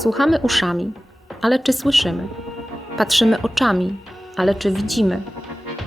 Słuchamy uszami, ale czy słyszymy? Patrzymy oczami, ale czy widzimy?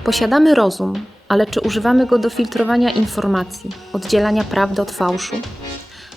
Posiadamy rozum, ale czy używamy go do filtrowania informacji, oddzielania prawdy od fałszu?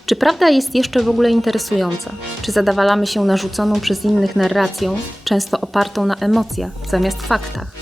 Czy prawda jest jeszcze w ogóle interesująca? Czy zadawalamy się narzuconą przez innych narracją, często opartą na emocjach zamiast faktach?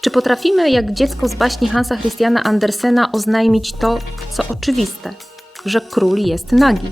Czy potrafimy, jak dziecko z baśni Hansa Christiana Andersena, oznajmić to, co oczywiste, że król jest nagi?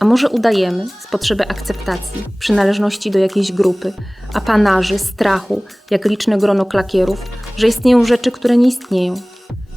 A może udajemy z potrzeby akceptacji, przynależności do jakiejś grupy, apanaży, strachu, jak liczne grono klakierów, że istnieją rzeczy, które nie istnieją?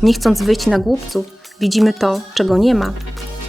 Nie chcąc wyjść na głupców, widzimy to, czego nie ma.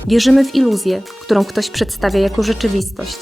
Wierzymy w iluzję, którą ktoś przedstawia jako rzeczywistość.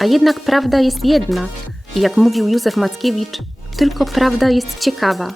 A jednak prawda jest jedna i jak mówił Józef Mackiewicz, tylko prawda jest ciekawa.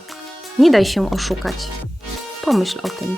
Nie daj się oszukać. Pomyśl o tym.